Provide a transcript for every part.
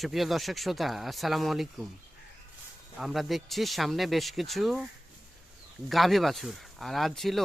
সুপ্রিয় দর্শক শ্রোতা আসসালামু আলাইকুম। আমরা দেখছি সামনে বেশ কিছু গাভী বাছুর। আর আজ ছিল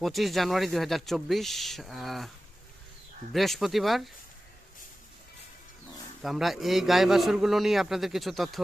পঁচিশ জানুয়ারি দু হাজার চব্বিশ বৃহস্পতিবার। তো আমরা এই গায়ে বাছুরগুলো নিয়ে আপনাদের কিছু তথ্য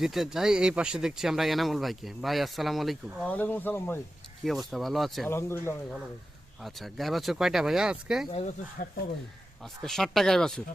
দিতে চাই। এই পাশে দেখছি আমরা এনামুল ভাইকে। ভাই আসসালামু আলাইকুম। ওয়ালাইকুম সালাম ভাই। কি অবস্থা? ভালো আছে আলহামদুলিল্লাহ ভাই ভালো ভাই আচ্ছা গায়ে বাছুর কয়টা ভাইয়া আজকে? গাই বাছুর সাতটা ভাই। আজকে ষাটটা গায়ে বাছুর।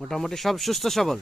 মোটামুটি সব সুস্থ সবল।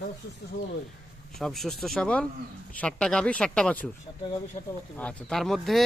সব সুস্থ সবল ষাটটা গাভী ষাটটা বাছুর। আচ্ছা তার মধ্যে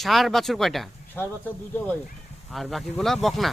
সার বাছুর কয়টা? সার বাচ্চা দুইটা ভাই। আর বাকিগুলা বকনা?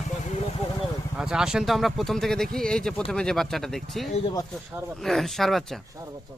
আচ্ছা আসেন তো আমরা প্রথম থেকে দেখি। এই যে প্রথমে যে বাচ্চাটা দেখছি। এই যে বাচ্চা সার বাচ্চা। সার বাচ্চা। সার বাচ্চা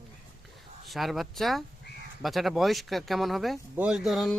সার বাচ্চা। বাচ্চাটা বয়স কেমন হবে? বয়স ধরেন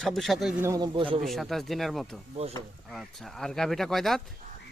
ছাব্বিশ সাতাশ দিনের মতন বয়স হবে। ছাব্বিশ সাতাশ দিনের মতো। বয়স হবে। আচ্ছা আর গাভীটা কয় দাঁত?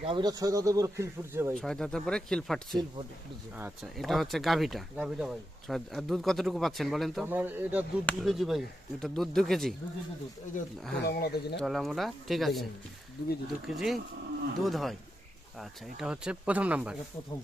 গাভিটা ছয় দাঁতের উপর খিল ফুটছে ভাই। ছয় দাঁতের পরে খিল ফাটছে? খিল ফুটছে। আচ্ছা এটা হচ্ছে গাভীটা? গাভিটা ভাই। ছয় দুধ কতটুকু পাচ্ছেন বলেন তো? আমার এটা দুধ দু কেজি ভাই। এটা দুধ দু কেজি? দু কেজি দুধ। এই যে তোলামোলা দেখি না? চলামোলা ঠিক আছে। দু কেজি দু কেজি দুধ হয়। আচ্ছা এটা হচ্ছে প্রথম নাম্বার। এটা প্রথম।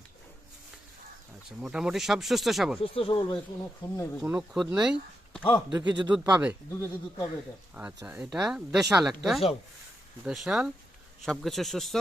আচ্ছা মোটামুটি সব সুস্থ সবল? সুস্থ সবল ভাই কোনো খুন নেই কোনো খুদ নেই? হ্যাঁ। দুই কেজি দুধ পাবে? দু কেজি দুধ পাবে এটা। আচ্ছা এটা দেশাল একটা? বিশাল দেশাল সবকিছু সুস্থ।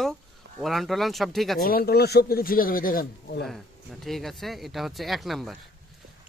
ওলান টোলান সব ঠিক আছে? ওলান টোলান সব কিছু ঠিক আছে ভাই দেখেন ওলান। হ্যাঁ না, ঠিক আছে এটা হচ্ছে এক নাম্বার।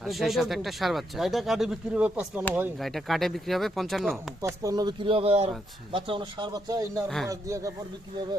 আর সেই সাথে একটা সার বাচ্চা। গাড়িটা কাটে বিক্রি হবে পাঁচপান্ন হয় গাড়িটা কাটে বিক্রি হবে পঞ্চান্ন? পাঁচপান্ন বিক্রি হবে আর আচ্ছা। বাচ্চা অনেক সার বাচ্চা এই না মাছ দিয়ে কাপড় বিক্রি হবে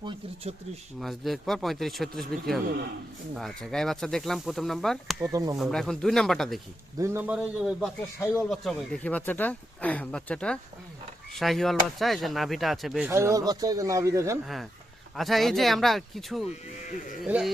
পঁয়ত্রিশ ছত্রিশ। মাস দুয়েক পর পঁয়ত্রিশ ছত্রিশ বিক্রি হবে। আচ্ছা গায়ে বাচ্চা দেখলাম প্রথম নাম্বার। প্রথম নম্বর। আমরা এখন দুই নাম্বারটা দেখি। দুই নম্বরে যে বাচ্চা সাইওয়াল বাচ্চা ভাই। দেখি বাচ্চাটা বাচ্চাটা। শাহিওয়াল বাচ্চা এই যে নাভিটা আছে বেশ জোরালো। বাচ্চা এই যে নাভি দেখেন। হ্যাঁ। আচ্ছা এই যে আমরা কিছু এলা-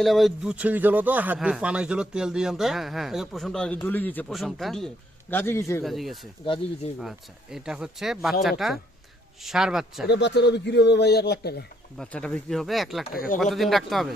এলা- ভাই দুধ ছেড়ে ছিল তো হাত দিয়ে পানাই ছিল তেল দিয়ে আনতে। হ্যাঁ, হ্যাঁ। এই যে পোষণটা আর জ্বলি গেছে পোষণ পশমটা? গাজি গেছে। গাজি গেছে। গাজি গেছে। আচ্ছা এটা হচ্ছে বাচ্চাটা সার বাচ্চা। এটা বাচ্চাটা বিক্রি হবে ভাই এক লাখ টাকা। বাচ্চাটা বিক্রি হবে এক লাখ টাকা। কতদিন রাখতে হবে?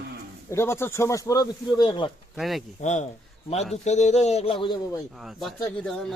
এটা বাচ্চা ছ মাস পরে বিক্রি হবে এক লাখ। তাই নাকি? হ্যাঁ। মায়ের দুধ খেয়ে দিয়ে এক লাখ হয়ে যাবে ভাই। আচ্ছা। বাচ্চা কি দেখেন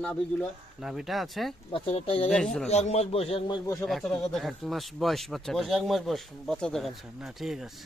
নাভি গুলা নাভিটা আছে? বাচ্চাটা বেশ ঝুলানো। এক মাস বয়স এক মাস বয়সে বাচ্চাটাকে দেখেন। এক মাস বয়স বাচ্চাটা। বয়স এক মাস বয়স বাচ্চা দেখেন। আচ্ছা না ঠিক আছে।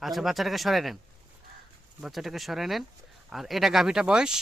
আচ্ছা বাচ্চাটাকে সরাই নেন। বাচ্চাটাকে সরাই নেন। আর এটা গাভিটা বয়স?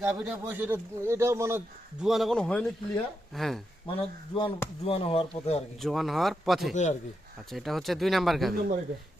গাভিটা বয়স এটা এটা মানে জুয়ান এখন হয়নি ক্লিয়ার হ্যাঁ। মানে জুয়ান জুয়ান হওয়ার পথে আর কি। জোয়ান হওয়ার পথে। আর কি। আচ্ছা এটা হচ্ছে দুই নাম্বার গাভি।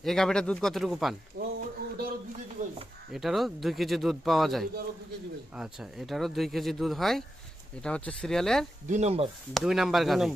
এই গাভিটা দুধ কতটুকু পান? ও- এটারও দুই কেজি দুধ পাওয়া যায়। আচ্ছা এটারও দুই কেজি দুধ হয়। এটা হচ্ছে সিরিয়ালের দুই নম্বর। দুই নাম্বার গাভি।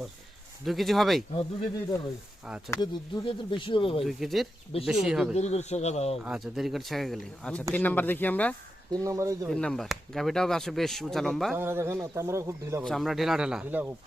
দুই কেজি হবেই? হ্যাঁ দুই কেজি এটা ভাই। আচ্ছা। দুই দুই কেজির বেশি হবে ভাই। দুই কেজির বেশি হবে হবে। দেরি করে দাও আচ্ছা দেরি করে গেলে। আচ্ছা তিন নাম্বার দেখি আমরা। তিন নম্বরে তিন নাম্বার। গাভিটাও আছে বেশ উঁচা লম্বা। চামড়া দেখেন চামড়া খুব ঢিলা চামড়া ঢেলা ঢেলা। ঢিলা খুব।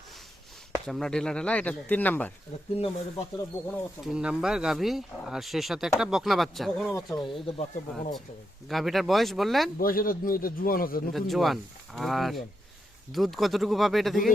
চামড়া ঢেলা ঢেলা এটা তিন নাম্বার। তিন নম্বর বাচ্চাটা বকনা বাচ্চা তিন নাম্বার গাভি আর সেই সাথে একটা বকনা বাচ্চা। বকনা বাচ্চা ভাই এই বাচ্চা বকনা বাচ্চা ভাই। গাভিটার বয়স বললেন? বয়স এটা এটা জুয়ান হচ্ছে নতুন জোয়ান। আর দুধ কতটুকু পাবে এটা থেকে?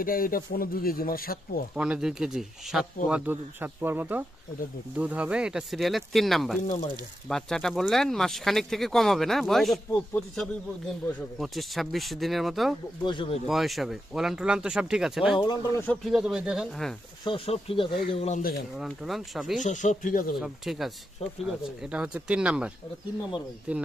এটা এটা পনেরো দুই কেজি মানে সাত পোয়া। পনে দুই কেজি। সাত পোয়া দুধ। সাত পোয়ার মতো এটা দুধ। হবে। এটা সিরিয়ালের তিন নাম্বার। তিন নম্বর এটা। বাচ্চাটা বললেন মাসখানেক থেকে কম হবে না? বয়স? পঁচিশ ছাব্বিশ দিন বয়স হবে। পঁচিশ ছাব্বিশ দিনের মতো বয়স হবে বয়স হবে। ওলান টোলান তো সব ঠিক আছে না? হ্যাঁ ওলান টোলান সব ঠিক আছে ভাই দেখেন। হ্যাঁ। সব সব ঠিক আছে এই যে ওলান দেখেন। ওলান টোলান সবই সব সব ঠিক আছে সব ঠিক আছে। সব ঠিক আছে এটা হচ্ছে তিন নাম্বার। এটা তিন নম্বর ভাই। তিন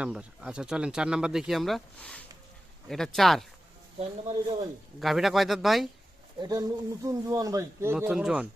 নাম্বার। আচ্ছা চলেন চার নাম্বার দেখি আমরা। এটা চার। চার নম্বর এটা ভাই। গাভিটা কয় দাঁত ভাই? এটা নতুন জোয়ান ভাই। নতুন এখনো- জোয়ান।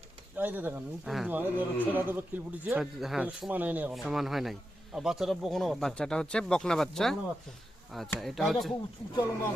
এই দেখেন নতুন জোয়ান। এই যে ছোট হাতে ফুটিছে হ্যাঁ। এর সমান হয়নি এখন। সমান হয় নাই। আর বাচ্চাটা বকনা বাচ্চাটা হচ্ছে বকনা বাচ্চা। বকনা বাচ্চা। আচ্ছা এটা হচ্ছে উচ্চ লম্বা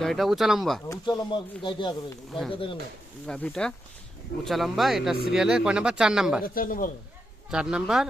গাড়িটা উঁচা লম্বা? উচ্চ লম্বা গাইটা আছে ভাই। গাইটা দেখেন না। গাভিটা উঁচা লম্বা এটা কয় নাম্বার? চার নাম্বার। চার নম্বর। চার নাম্বার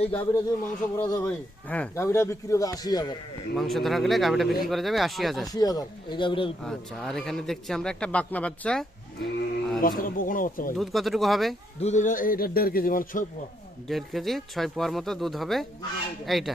এই গাভিটা যদি মাংস ভরা ভাই হ্যাঁ। গাভিটা বিক্রি হবে আশি হাজার। মাংস ধরা গেলে গাভিটা বিক্রি করা যাবে আশি হাজার। আশি হাজার এই গাভিটা বিক্রি আচ্ছা আর এখানে দেখছি আমরা একটা বাকনা বাচ্চা। বাচ্চাটা বকনা বাচ্চা দুধ কতটুকু হবে? দুধ এটা এটা দেড় কেজি মানে ছয় পোয়া। দেড় কেজি ছয় পোয়ার মতো দুধ হবে। এইটা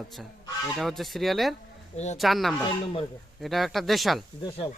আচ্ছা এটা হচ্ছে সিরিয়ালের চার নাম্বার। এটা। একটা দেশাল। দেশাল।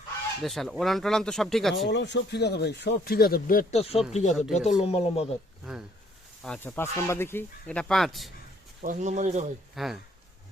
দেশাল ওলান টোলান তো সব ঠিক আছে? বললাম সব ঠিক আছে ভাই সব ঠিক আছে বেডটা সব ঠিক আছে বেত লম্বা লম্বা বেড হ্যাঁ। আচ্ছা পাঁচ নাম্বার দেখি। এটা পাঁচ। পাঁচ নম্বর এটা ভাই। হ্যাঁ।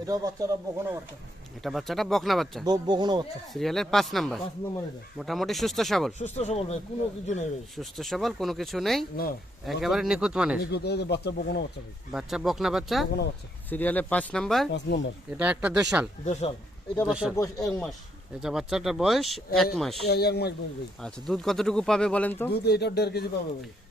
এটাও বাচ্চারা বকনা বাচ্চা। এটা বাচ্চাটা বকনা বাচ্চা। বকনা বাচ্চা। সিরিয়ালের পাঁচ নাম্বার। পাঁচ নম্বর এটা। মোটামুটি সুস্থ সবল। সুস্থ সবল ভাই কোনো কিছু নেই ভাই। সুস্থ সবল কোনো কিছু নেই। না। একেবারে নিখুঁত মানে নিখুঁত এই যে বাচ্চা বকনা বাচ্চা ভাই। বাচ্চা বকনা বাচ্চা। বকনা বাচ্চা। সিরিয়ালের পাঁচ নাম্বার। পাঁচ নম্বর। এটা একটা দেশাল। দেশাল। এটা বাচ্চার বয়স এক মাস। এটা বাচ্চাটার বয়স এক মাস। এক মাস বয়স ভাই। আচ্ছা দুধ কতটুকু পাবে বলেন তো? দুধ এটা দেড় কেজি পাবে ভাই।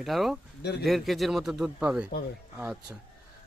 এটারও দেড় কেজির মতো দুধ পাবে? আচ্ছা।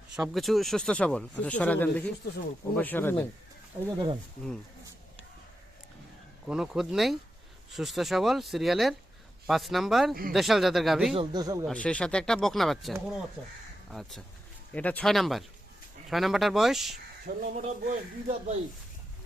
সবকিছু সুস্থ সবল? আচ্ছা সরা দেন দেখি। কোনো সরা দেন। হুম। খুদ নেই সুস্থ সবল সিরিয়ালের পাঁচ নাম্বার দেশাল জাতের গাভী। আর সেই সাথে একটা বকনা বাচ্চা। আচ্ছা। এটা ছয় নাম্বার। ছয় নাম্বারটার বয়স? ছয় নম্বরটার বয়স দুই দাঁত ভাই।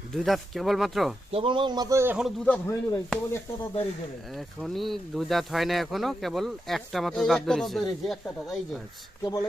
দুই দাঁত কেবলমাত্র? কেবল মাথায় এখনও দু দাঁত হয়নি ভাই কেবল একটা দাঁত দাঁড়িয়ে যাবে। এখনই দুই দাঁত হয় না এখনও কেবল একটা মাত্র দাঁত একটা দাঁত বেরিয়েছে বেরিয়েছে একটা দাঁত এই যে কেবল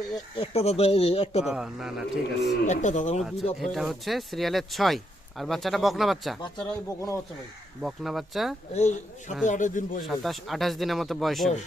একটা দাঁত এই একটা দাঁত। না না ঠিক আছে। একটা দাঁত দুই দাঁত আচ্ছা, এটা হচ্ছে সিরিয়ালের ছয়। আর বাচ্চাটা বকনা বাচ্চা? বাচ্চারা এই বকনা বাচ্চা ভাই। বকনা বাচ্চা? এই সাথে আটের দিন বয়স ভাই। সাতাশ আঠাশ দিনের মতো বয়স হবে।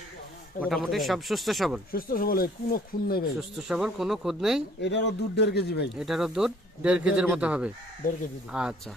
মোটামুটি সব সুস্থ সবল। সুস্থ সবল কোনো খুন নেই ভাই। সুস্থ সবল কোনো খুদ নেই। এটারও দুধ দেড় কেজি ভাই। এটারও দুধ দেড় কেজির মতো হবে। দেড় কেজি আচ্ছা।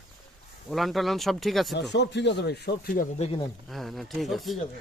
ওলান টলান সব ঠিক আছে তো? হ্যাঁ, সব ঠিক আছে ভাই সব ঠিক আছে দেখি নেন। হ্যাঁ না ঠিক আছে। ঠিক আছে।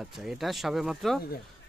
আচ্ছা এটা সবে মাত্র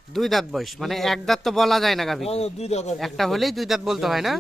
দুই দাঁত বয়স। মানে এক দাঁত তো বলা যায় না গাভী দুই দাঁত একটা হলেই দুই দাঁত বলতে হয় না?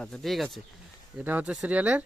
আচ্ছা ঠিক আছে। এটা হচ্ছে সিরিয়ালের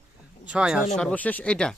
ছয় আর সর্বশেষ এইটা।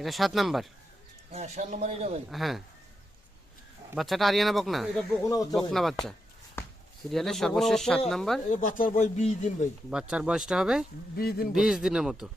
এটা সাত নাম্বার। হ্যাঁ সাত নম্বর এটা ভাই। হ্যাঁ। বাচ্চাটা আরিয়ানা বকনা? এটা বকনা বাচ্চা। বকনা বাচ্চা। সিরিয়ালের সর্বশেষ সাত নাম্বার। বাচ্চার বয়স বিশ দিন ভাই। বাচ্চার বয়সটা হবে বিশ দিন বিশ দিনের মতো।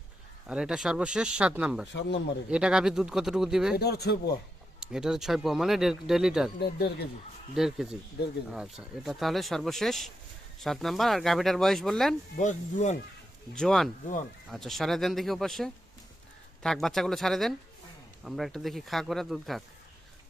আর এটা সর্বশেষ সাত নাম্বার। সাত নম্বর এটা। গাভীর দুধ কতটুকু দিবে? এটার ছয় পোয়া। এটার ছয় পোয়া মানে দেড় লিটার? দেড়- দেড় কেজি। দেড় কেজি। দেড় কেজি। আচ্ছা এটা তাহলে সর্বশেষ সাত নাম্বার। আর গাভীটার বয়স বললেন? বয়স জুয়ান। জোয়ান। জুয়ান। আচ্ছা সারে দেন দেখি ওপাশে। থাক বাচ্চাগুলো ছাড়ে দেন। আমরা একটা দেখি খা করে দুধ খাক।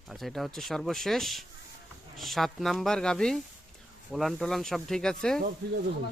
আচ্ছা এটা হচ্ছে সর্বশেষ। সাত নাম্বার গাভী। ওলান টোলান সব ঠিক আছে?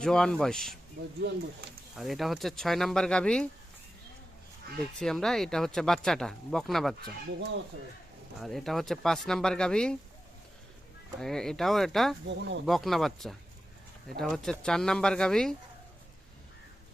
জোয়ান বয়স। আর এটা হচ্ছে ছয় নাম্বার গাভী। দেখছি আমরা এটা হচ্ছে বাচ্চাটা বকনা বাচ্চা। আর এটা হচ্ছে পাঁচ নাম্বার গাভী। এটাও এটা বকনা বাচ্চা। এটা হচ্ছে চার নাম্বার গাভী।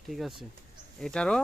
ঠিক আছে। এটারও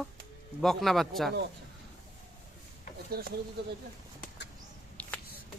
বকনা বাচ্চা বকনা বাচ্চা এখানে সরে দিতে ভাই এটা।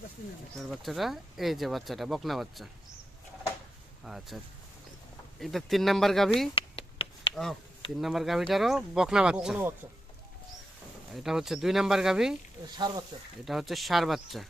এটার বাচ্চাটা? এই যে বাচ্চাটা বকনা বাচ্চা। আচ্ছা এটা তিন নাম্বার গাভী? তিন নাম্বার গাভীটারও বকনা বাচ্চা। এটা হচ্ছে দুই নাম্বার গাভী? সার বাচ্চা। এটা হচ্ছে সার বাচ্চা।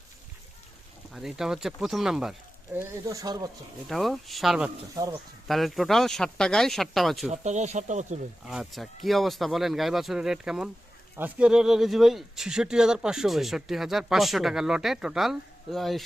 আর এটা হচ্ছে প্রথম নাম্বার। এ- সার বাচ্চা। এটাও সার বাচ্চা। সার বাচ্চা। তাহলে টোটাল সাতটা গাই সাতটা বাছুর। সাতটা গায়ে সাতটা বাচ্চা আচ্ছা কি অবস্থা বলেন গাই বাছুরের রেট কেমন? আজকে রেট রেখেছি ভাই ছেষট্টি হাজার পাঁচশো ছেষট্টি হাজার পাঁচশো টাকা লটে টোটাল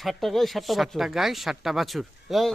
ষাটটা গাই ষাটটা ষাটটা গাই ষাটটা বাছুর।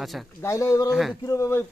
আচ্ছা। গাইলা এবার বিক্রি হবে ভাই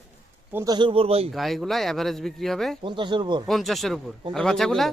পঞ্চাশের উপর ভাই। গাইগুলা এভারেজ বিক্রি হবে পঞ্চাশের উপর। পঞ্চাশের উপর। আর বাচ্চাগুলা?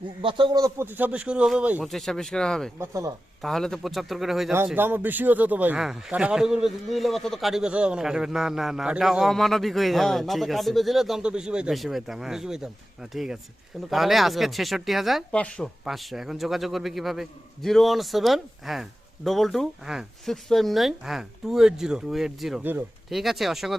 বাচ্চাগুলো তো পঁচিশ ছাব্বিশ করে হবে ভাই। পঁচিশ ছাব্বিশ করে হবে? বাচ্চালা। তাহলে তো পঁচাত্তর করে হয়ে হ্যাঁ যাচ্ছে। দাম বেশি হচ্ছে তো ভাই। হ্যাঁ। কাটাকাটি দিলে বাচ্চা তো কাটি বেচা যাবে না কাটবে না না না বেচা- অমানবিক হয়ে হ্যাঁ যাবে না তো ঠিক কাটি বেচলে দাম তো বেশি পাইতাম। বেশি পাইতাম হ্যাঁ। বেশি পাইতাম। হ্যাঁ, ঠিক আছে। তাহলে আজকে বেচা- ছেষট্টি হাজার? পাঁচশো। পাঁচশো। এখন যোগাযোগ করবে কীভাবে? জিরো ওয়ান সেভেন হ্যাঁ। ডবল টু হ্যাঁ। সিক্স ফাইভ নাইন হ্যাঁ। Two eight zero. Two eight zero. Zero. ঠিক আছে অসংখ্য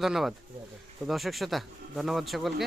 ধন্যবাদ। তো দর্শক শ্রোতা ধন্যবাদ সকলকে।